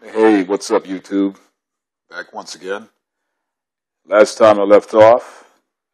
Hey, what's up, YouTube? Back once again. Last time I left off,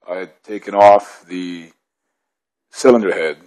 I had taken off the cylinder head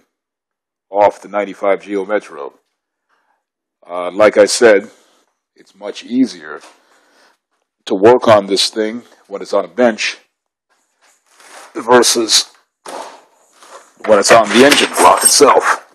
off the 95 Geo Metro. Uh, like I said, it's much easier to work on this thing when it's on a bench versus when it's on the engine block itself.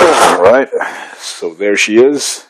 All right, so there she is,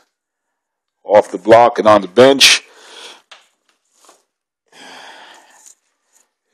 off the block and on the bench.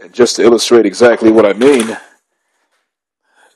And just to illustrate exactly what I mean,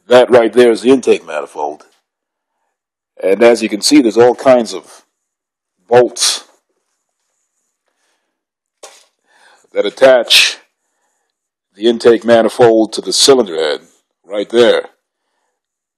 that right there is the intake manifold. And as you can see, there's all kinds of bolts that attach the intake manifold to the cylinder head right there.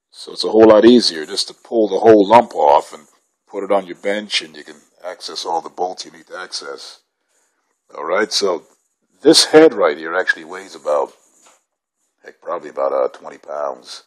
So it's a whole lot easier just to pull the whole lump off and put it on your bench and you can access all the bolts you need to access. Alright, so this head right here actually weighs about, heck, probably about uh, 20 pounds.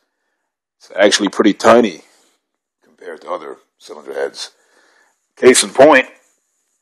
It's actually pretty tiny compared to other cylinder heads. Case in point,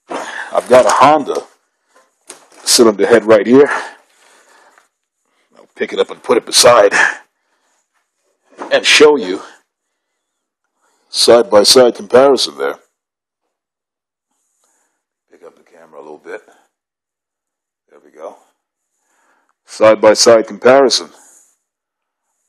I've got a Honda cylinder head right here. I'll pick it up and put it beside and show you side by side comparison there. Pick up the camera a little bit. There we go. Side by side comparison.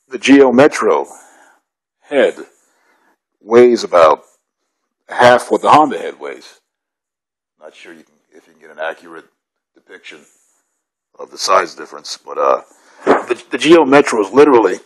The Geo Metro head weighs about half what the Honda head weighs. Not sure you can, if you can get an accurate depiction of the size difference, but uh, the, the Geo Metro is literally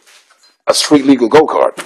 a street legal go kart.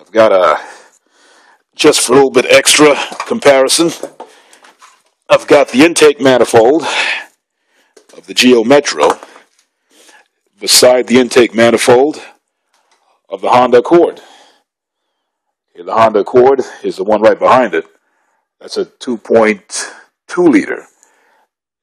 I've got a just for a little bit extra comparison. I've got the intake manifold of the Geo Metro beside the intake manifold of the Honda Accord. Okay, the Honda Accord is the one right behind it. That's a 2.2 liter.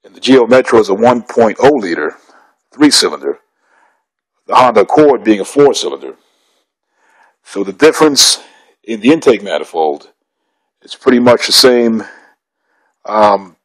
And the Geo Metro is a 1.0 liter, three cylinder. The Honda Accord being a four cylinder. So the difference in the intake manifold is pretty much the same um,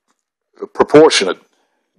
proportionate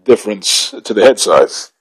difference to the head size.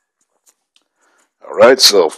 All right, so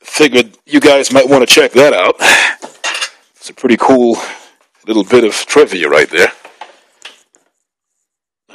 figured you guys might want to check that out. It's a pretty cool little bit of trivia right there.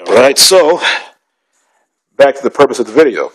All right, so back to the purpose of the video.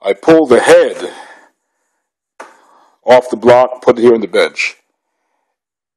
I pulled the head off the block, put it here on the bench.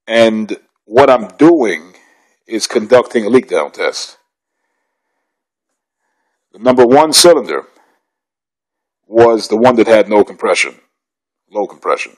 And what I'm doing is conducting a leak down test. The number one cylinder was the one that had no compression, low compression.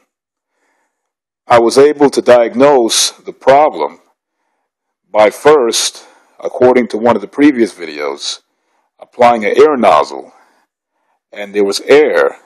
I was able to diagnose the problem by first, according to one of the previous videos, applying an air nozzle and there was air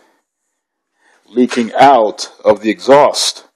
leaking out of the exhaust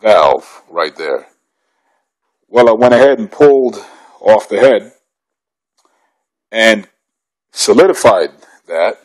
valve right there. Well, I went ahead and pulled off the head and solidified that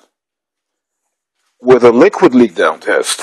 with a liquid leak down test.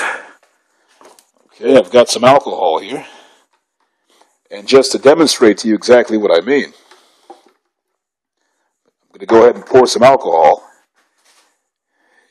Okay, I've got some alcohol here. And just to demonstrate to you exactly what I mean, I'm going to go ahead and pour some alcohol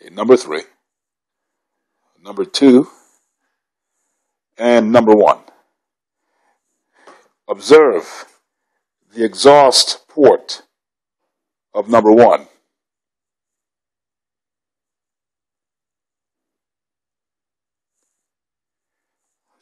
in number three, number two, and number one. Observe the exhaust port of number one.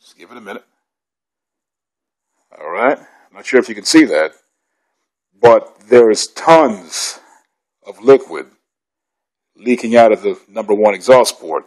Just give it a minute. All right. I'm not sure if you can see that, but there is tons of liquid leaking out of the number one exhaust port.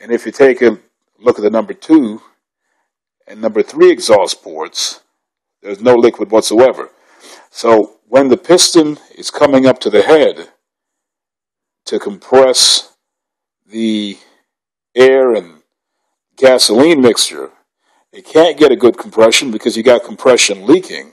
And if you take a look at the number two and number three exhaust ports, there's no liquid whatsoever. So when the piston is coming up to the head to compress the air and gasoline mixture, it can't get a good compression because you got compression leaking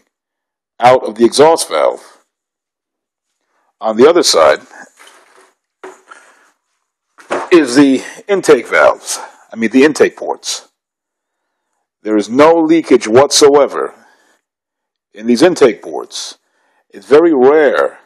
out of the exhaust valve. On the other side, is the intake valves. I mean, the intake ports. there is no leakage whatsoever in these intake ports. It's very rare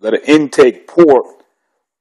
that an intake port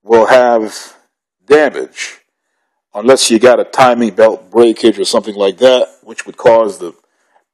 will have damage unless you got a timing belt breakage or something like that, which would cause the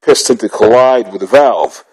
piston to collide with the valve.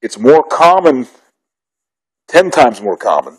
It's more common, 10 times more common,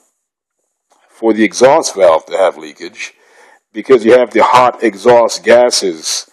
for the exhaust valve to have leakage because you have the hot exhaust gases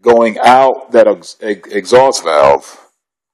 going out that ex- exhaust valve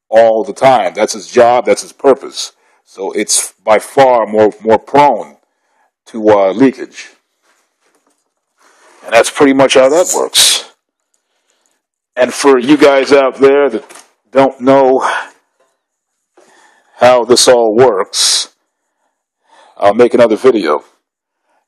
all the time. That's its job, that's its purpose. So it's by far more, more prone to uh, leakage. And that's pretty much how that works. And for you guys out there that don't know how this all works, I'll make another video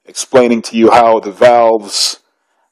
explaining to you how the valves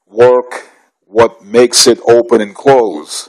work, what makes it open and close,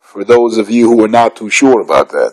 for those of you who are not too sure about that.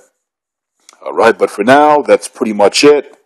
All right, but for now, that's pretty much it.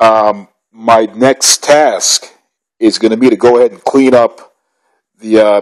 Um, my next task is going to be to go ahead and clean up the uh,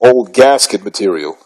old gasket material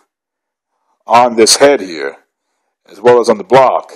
on this head here, as well as on the block.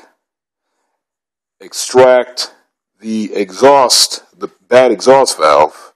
Extract the exhaust, the bad exhaust valve.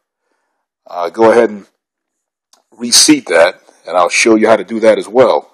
Uh, go ahead and reseat that, and I'll show you how to do that as well.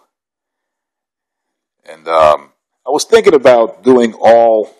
And um, I was thinking about doing all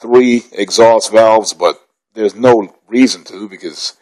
three exhaust valves, but there's no reason to because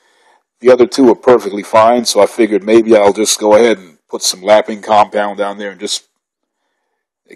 the other two are perfectly fine. So I figured maybe I'll just go ahead and put some lapping compound down there and just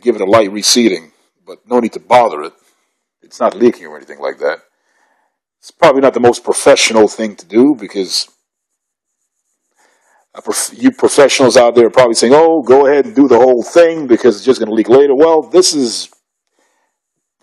give it a light reseating, but no need to bother it. It's not leaking or anything like that. It's probably not the most professional thing to do because you professionals out there are probably saying, "Oh, go ahead and do the whole thing because it's just going to leak later." Well, this is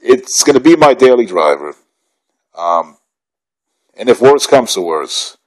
it's going to be my daily driver, um, and if worse comes to worse,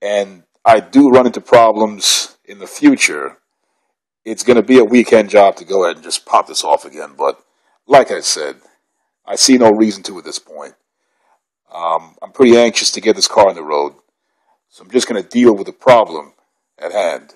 and I do run into problems in the future, it's going to be a weekend job to go ahead and just pop this off again. But like I said, I see no reason to at this point. Um, I'm pretty anxious to get this car on the road. So I'm just going to deal with the problem at hand.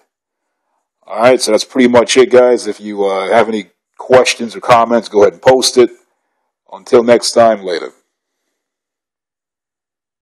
All right, so that's pretty much it, guys. If you uh, have any questions or comments, go ahead and post it. Until next time, later.